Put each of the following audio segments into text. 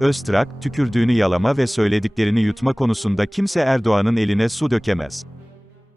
Öztrak, tükürdüğünü yalama ve söylediklerini yutma konusunda kimse Erdoğan'ın eline su dökemez.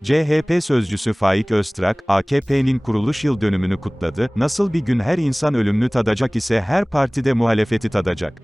CHP sözcüsü Faik Öztrak, AKP'nin kuruluş yıl dönümünü kutladı, nasıl bir gün her insan ölümlü tadacak ise her partide muhalefeti tadacak.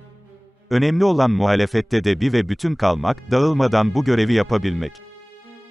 Önemli olan muhalefette de bir ve bütün kalmak, dağılmadan bu görevi yapabilmek.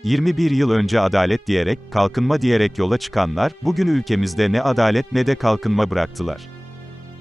21 yıl önce adalet diyerek, kalkınma diyerek yola çıkanlar, bugün ülkemizde ne adalet ne de kalkınma bıraktılar.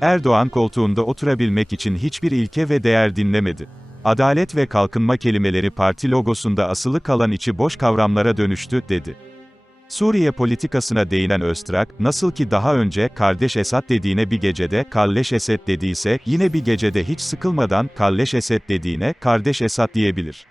Erdoğan koltuğunda oturabilmek için hiçbir ilke ve değer dinlemedi. Adalet ve kalkınma kelimeleri parti logosunda asılı kalan içi boş kavramlara dönüştü, dedi. Suriye politikasına değinen Öztrak, nasıl ki daha önce kardeş Esad dediğine bir gecede kalleş Esed dediyse, yine bir gecede hiç sıkılmadan kalleş Esed dediğine kardeş Esad diyebilir.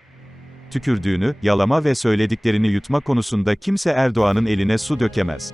Tükürdüğünü, yalama ve söylediklerini yutma konusunda kimse Erdoğan'ın eline su dökemez.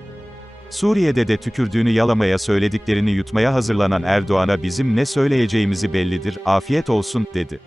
Suriye'de de tükürdüğünü yalamaya söylediklerini yutmaya hazırlanan Erdoğan'a bizim ne söyleyeceğimizi bellidir, afiyet olsun, dedi.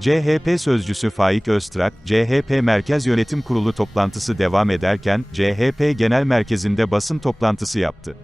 CHP sözcüsü Faik Öztrak, CHP Merkez Yönetim Kurulu toplantısı devam ederken, CHP Genel Merkezi'nde basın toplantısı yaptı.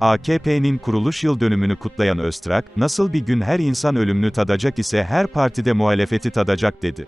AKP'nin kuruluş yıl dönümünü kutlayan Öztrak, nasıl bir gün her insan ölümlü tadacak ise her partide muhalefeti tadacak dedi.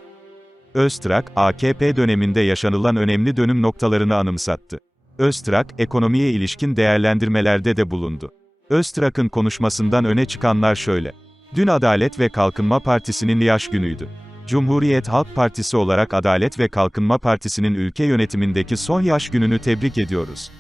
Öztrak, AKP döneminde yaşanılan önemli dönüm noktalarını anımsattı. Öztrak, ekonomiye ilişkin değerlendirmelerde de bulundu. Öztrak'ın konuşmasından öne çıkanlar şöyle. Dün Adalet ve Kalkınma Partisi'nin yaş günüydü. Cumhuriyet Halk Partisi olarak Adalet ve Kalkınma Partisi'nin ülke yönetimindeki son yaş gününü tebrik ediyoruz.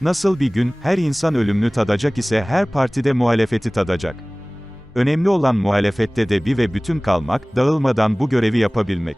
Nasıl bir gün, her insan ölümlü tadacak ise her partide muhalefeti tadacak. Önemli olan muhalefette de bir ve bütün kalmak, dağılmadan bu görevi yapabilmek.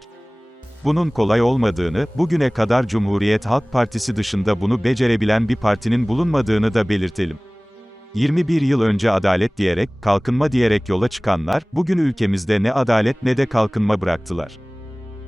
Bunun kolay olmadığını, bugüne kadar Cumhuriyet Halk Partisi dışında bunu becerebilen bir partinin bulunmadığını da belirtelim. 21 yıl önce adalet diyerek, kalkınma diyerek yola çıkanlar, bugün ülkemizde ne adalet ne de kalkınma bıraktılar.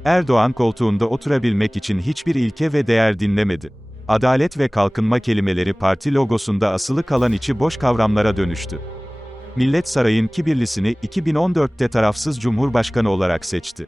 Erdoğan koltuğunda oturabilmek için hiçbir ilke ve değer dinlemedi. Adalet ve kalkınma kelimeleri parti logosunda asılı kalan içi boş kavramlara dönüştü. Millet Sarayı'nın kibirlisini 2014'te tarafsız cumhurbaşkanı olarak seçti.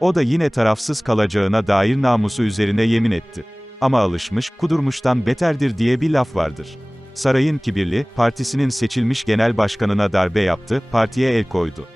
O da yine tarafsız kalacağına dair namusu üzerine yemin etti. Ama alışmış, kudurmuştan beterdir diye bir laf vardır. Sarayın kibirli, partisinin seçilmiş genel başkanına darbe yaptı, partiye el koydu.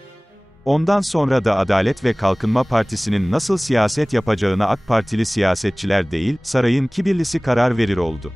Ondan sonra da Adalet ve Kalkınma Partisi'nin nasıl siyaset yapacağına AK Partili siyasetçiler değil, sarayın kibirlisi karar verir oldu.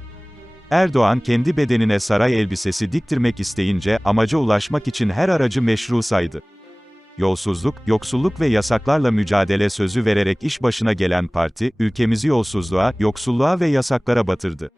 Erdoğan kendi bedenine saray elbisesi diktirmek isteyince, amaca ulaşmak için her aracı meşru saydı. Yolsuzluk, yoksulluk ve yasaklarla mücadele sözü vererek iş başına gelen parti, ülkemizi yolsuzluğa, yoksulluğa ve yasaklara batırdı.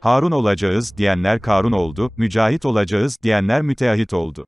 Harun olacağız diyenler Karun oldu, mücahit olacağız diyenler müteahhit oldu.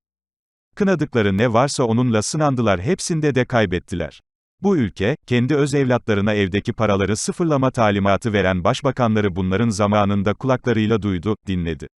Kınadıkları ne varsa onunla sınandılar hepsinde de kaybettiler. Bu ülke, kendi öz evlatlarına evdeki paraları sıfırlama talimatı veren başbakanları bunların zamanında kulaklarıyla duydu, dinledi.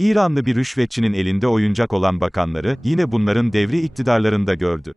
İranlı bir rüşvetçinin elinde oyuncak olan bakanları, yine bunların devri iktidarlarında gördü.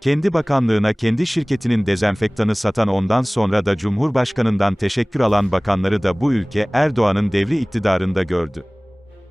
Kendi bakanlığına kendi şirketinin dezenfektanı satan ondan sonra da Cumhurbaşkanından teşekkür alan bakanları da bu ülke, Erdoğan'ın devri iktidarında gördü.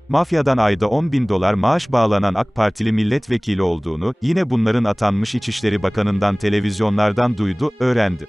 Mafyadan ayda 10 bin dolar maaş bağlanan AK Partili milletvekili olduğunu, yine bunların atanmış İçişleri Bakanı'ndan televizyonlardan duydu, öğrendi.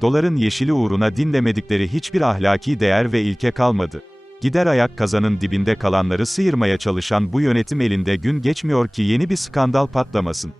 Doların yeşili uğruna dinlemedikleri hiçbir ahlaki değer ve ilke kalmadı. Gider ayak kazanın dibinde kalanları sıyırmaya çalışan bu yönetim elinde gün geçmiyor ki yeni bir skandal patlamasın.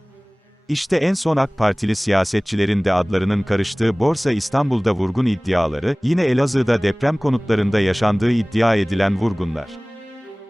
İşte en son AK Partili siyasetçilerin de adlarının karıştığı Borsa İstanbul'da vurgun iddiaları, yine Elazığ'da deprem konutlarında yaşandığı iddia edilen vurgunlar.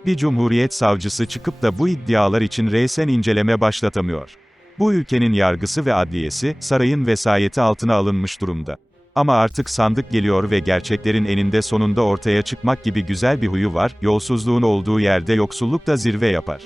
Bir cumhuriyet savcısı çıkıp da bu iddialar için resen inceleme başlatamıyor. Bu ülkenin yargısı ve adliyesi, sarayın vesayeti altına alınmış durumda. Ama artık sandık geliyor ve gerçeklerin eninde sonunda ortaya çıkmak gibi güzel bir huyu var, yolsuzluğun olduğu yerde yoksulluk da zirve yapar.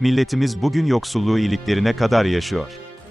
Milletimiz bugün yoksulluğu iliklerine kadar yaşıyor.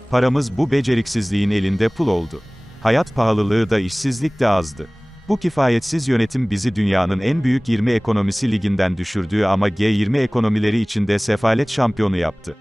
Paramız bu beceriksizliğin elinde pul oldu. Hayat pahalılığı da işsizlik de azdı. Bu kifayetsiz yönetim bizi dünyanın en büyük 20 ekonomisi liginden düşürdüğü ama G20 ekonomileri içinde sefalet şampiyonu yaptı.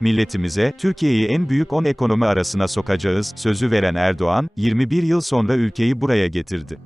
Milletimize, Türkiye'yi en büyük 10 ekonomi arasına sokacağız, sözü veren Erdoğan, 21 yıl sonra ülkeyi buraya getirdi.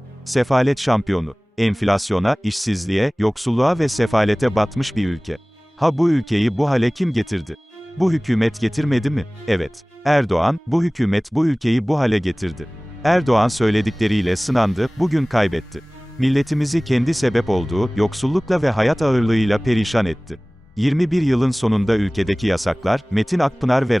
Sefalet şampiyonu. Enflasyona, işsizliğe, yoksulluğa ve sefalete batmış bir ülke. Ha bu ülkeyi bu hale kim getirdi? Bu hükümet getirmedi mi? Evet. Erdoğan, bu hükümet bu ülkeyi bu hale getirdi. Erdoğan söyledikleriyle sınandı, bugün kaybetti. Milletimizi kendi sebep olduğu, yoksullukla ve hayat ağırlığıyla perişan etti. 21 yılın sonunda ülkedeki yasaklar, Metin Akpınar ve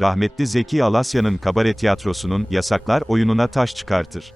rahmetli Zeki Alasya'nın kabare tiyatrosunun yasaklar oyununa taş çıkartır.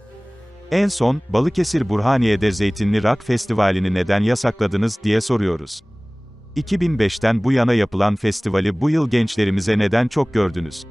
En son, Balıkesir Burhaniye'de Zeytinli Rock Festivali'ni neden yasakladınız diye soruyoruz. 2005'ten bu yana yapılan festivali bu yıl gençlerimize neden çok gördünüz?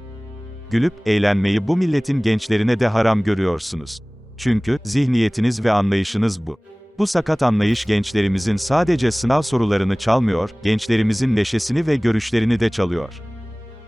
Gülüp, eğlenmeyi bu milletin gençlerine de haram görüyorsunuz. Çünkü, zihniyetiniz ve anlayışınız bu. Bu sakat anlayış gençlerimizin sadece sınav sorularını çalmıyor, gençlerimizin neşesini ve görüşlerini de çalıyor.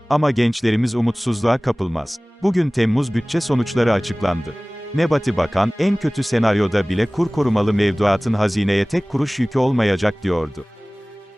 Ama gençlerimiz umutsuzluğa kapılmaz. Bugün Temmuz bütçe sonuçları açıklandı. Nebati Bakan, en kötü senaryoda bile kur korumalı mevduatın hazineye tek kuruş yükü olmayacak diyordu.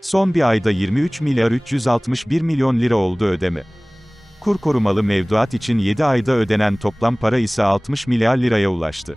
Son bir ayda 23 milyar 361 milyon lira oldu ödeme. Kur korumalı mevduat için 7 ayda ödenen toplam para ise 60 milyar liraya ulaştı.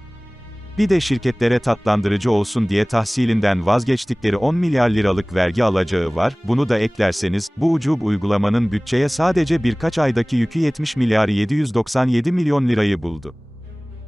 Bir de şirketlere tatlandırıcı olsun diye tahsilinden vazgeçtikleri 10 milyar liralık vergi alacağı var, bunu da eklerseniz, bu ucub uygulamanın bütçeye sadece birkaç aydaki yükü 70 milyar 797 milyon lirayı buldu.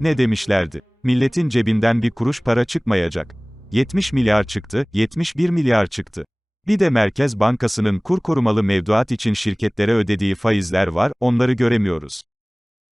Ne demişlerdi? Milletin cebinden bir kuruş para çıkmayacak. 70 milyar çıktı, 71 milyar çıktı. Bir de Merkez Bankası'nın kur korumalı mevduat için şirketlere ödediği faizler var, onları göremiyoruz.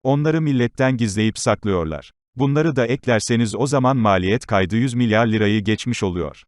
Onları milletten gizleyip saklıyorlar. Bunları da eklerseniz o zaman maliyet kaydı 100 milyar lirayı geçmiş oluyor.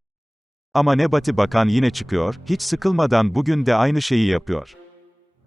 Ama Nebati Bakan yine çıkıyor, hiç sıkılmadan bugün de aynı şeyi yapıyor.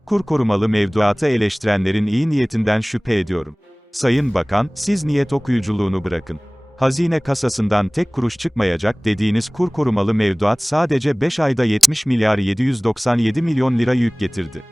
Kur korumalı mevduatı eleştirenlerin iyi niyetinden şüphe ediyorum. Sayın Bakan, siz niyet okuyuculuğunu bırakın. Hazine kasasından tek kuruş çıkmayacak dediğiniz kur korumalı mevduat sadece 5 ayda 70 milyar 797 milyon lira yük getirdi.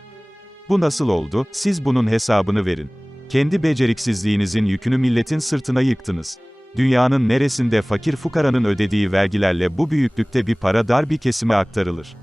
Bu nasıl oldu? Siz bunun hesabını verin. Kendi beceriksizliğinizin yükünü milletin sırtına yıktınız. Dünyanın neresinde fakir fukaranın ödediği vergilerle bu büyüklükte bir para dar bir kesime aktarılır?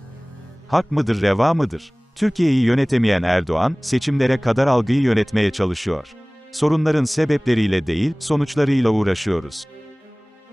Hak mıdır, reva mıdır? Türkiye'yi yönetemeyen Erdoğan, seçimlere kadar algıyı yönetmeye çalışıyor. Sorunların sebepleriyle değil, sonuçlarıyla uğraşıyoruz.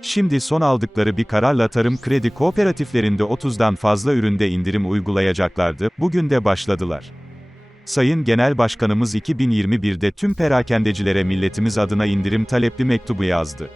Şimdi son aldıkları bir kararla tarım kredi kooperatiflerinde 30'dan fazla üründe indirim uygulayacaklardı, bugün de başladılar. Sayın Genel Başkanımız 2021'de tüm perakendecilere milletimiz adına indirim talepli mektubu yazdı.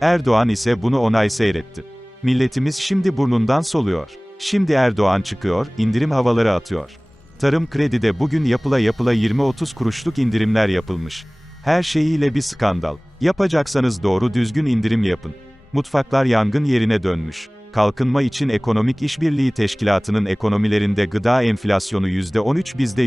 Erdoğan ise bunu onay seyretti. Milletimiz şimdi burnundan soluyor. Şimdi Erdoğan çıkıyor, indirim havaları atıyor. Tarım kredide bugün yapıla yapıla 20-30 kuruşluk indirimler yapılmış. Her şeyiyle bir skandal. Yapacaksanız doğru düzgün indirim yapın. Mutfaklar yangın yerine dönmüş. Kalkınma için Ekonomik İşbirliği Teşkilatı'nın ekonomilerinde gıda enflasyonu %13 bizde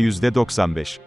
%95.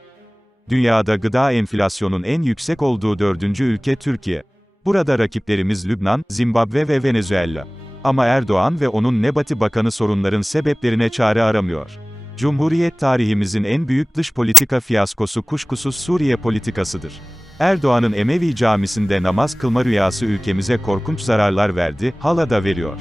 Dünyada gıda enflasyonun en yüksek olduğu dördüncü ülke Türkiye. Burada rakiplerimiz Lübnan, Zimbabwe ve Venezuela. Ama Erdoğan ve onun Nebati Bakanı sorunların sebeplerine çare aramıyor. Cumhuriyet tarihimizin en büyük dış politika fiyaskosu kuşkusuz Suriye politikasıdır. Erdoğan'ın Emevi camisinde namaz kılma rüyası ülkemize korkunç zararlar verdi, hala da veriyor.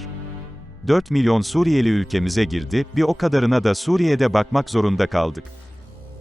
4 milyon Suriyeli ülkemize girdi, bir o kadarına da Suriye'de bakmak zorunda kaldık.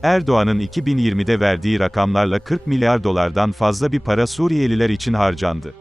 Erdoğan'ın 2020'de verdiği rakamlarla 40 milyar dolardan fazla bir para Suriyeliler için harcandı.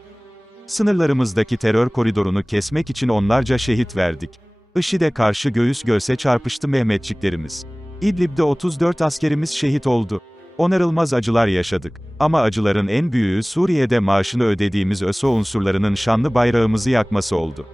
Sınırlarımızdaki terör koridorunu kesmek için onlarca şehit verdik. IŞİD'e karşı göğüs göğse çarpıştı Mehmetçiklerimiz. İdlib'de 34 askerimiz şehit oldu. Onarılmaz acılar yaşadık. Ama acıların en büyüğü Suriye'de maaşını ödediğimiz ÖSO unsurlarının şanlı bayrağımızı yakması oldu.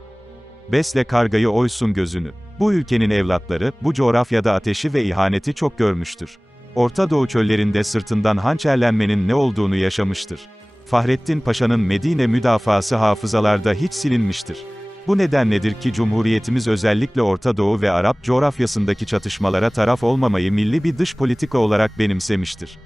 Besle kargayı oysun gözünü. Bu ülkenin evlatları, bu coğrafyada ateşi ve ihaneti çok görmüştür. Orta Doğu çöllerinde sırtından hançerlenmenin ne olduğunu yaşamıştır. Fahrettin Paşa'nın Medine müdafası hafızalarda hiç silinmiştir. Bu nedenledir ki Cumhuriyetimiz özellikle Orta Doğu ve Arap coğrafyasındaki çatışmalara taraf olmamayı milli bir dış politika olarak benimsemiştir.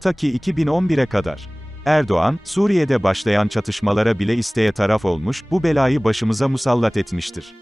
Ta ki 2011'e kadar. Erdoğan, Suriye'de başlayan çatışmalara bile isteye taraf olmuş, bu belayı başımıza musallat etmiştir.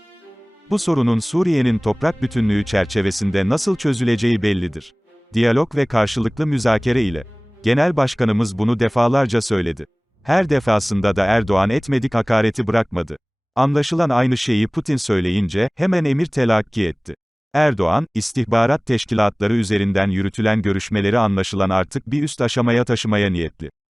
Bu sorunun Suriye'nin toprak bütünlüğü çerçevesinde nasıl çözüleceği bellidir. Diyalog ve karşılıklı müzakere ile. Genel Başkanımız bunu defalarca söyledi. Her defasında da Erdoğan etmedik hakareti bırakmadı. Anlaşılan aynı şeyi Putin söyleyince, hemen emir telakki etti. Erdoğan, istihbarat teşkilatları üzerinden yürütülen görüşmeleri anlaşılan artık bir üst aşamaya taşımaya niyetli.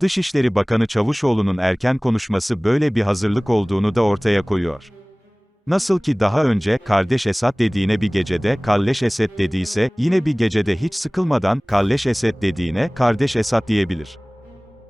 Dışişleri Bakanı Çavuşoğlu'nun erken konuşması böyle bir hazırlık olduğunu da ortaya koyuyor. Nasıl ki daha önce, kardeş Esat dediğine bir gecede, kalleş Esed dediyse, yine bir gecede hiç sıkılmadan, kalleş Esed dediğine, kardeş Esat diyebilir.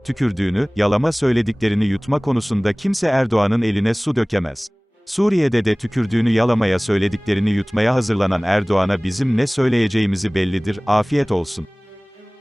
Tükürdüğünü, yalama söylediklerini yutma konusunda kimse Erdoğan'ın eline su dökemez. Suriye'de de tükürdüğünü yalamaya söylediklerini yutmaya hazırlanan Erdoğan'a bizim ne söyleyeceğimizi bellidir, afiyet olsun.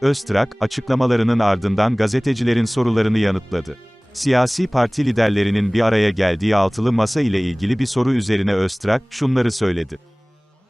Öztrak, açıklamalarının ardından gazetecilerin sorularını yanıtladı. Siyasi parti liderlerinin bir araya geldiği altılı masa ile ilgili bir soru üzerine Öztrak, şunları söyledi.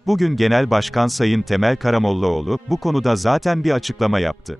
Bugün Genel Başkan Sayın Temel Karamollaoğlu, bu konuda zaten bir açıklama yaptı.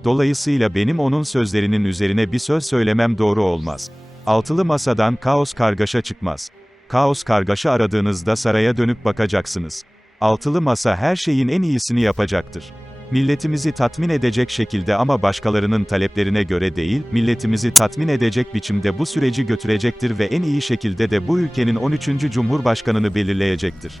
Dolayısıyla benim onun sözlerinin üzerine bir söz söylemem doğru olmaz. Altılı masadan kaos kargaşa çıkmaz. Kaos kargaşa aradığınızda saraya dönüp bakacaksınız. Altılı masa her şeyin en iyisini yapacaktır. Milletimizi tatmin edecek şekilde ama başkalarının taleplerine göre değil, milletimizi tatmin edecek biçimde bu süreci götürecektir ve en iyi şekilde de bu ülkenin 13. Cumhurbaşkanını belirleyecektir.